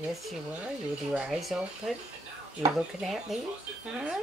Yes, you were. You with your eyes open. You looking at me? Huh?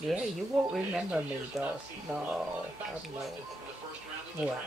Yeah, you won't remember me though. No, I'm know. What?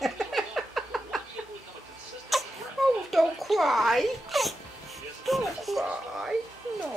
oh, don't cry. Don't cry. No.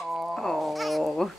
Oh.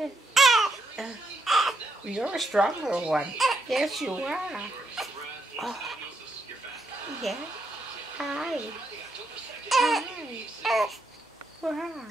Uh, You're a stronger one. Yes, you are. Oh. Yeah. Hi. Hi. Wow.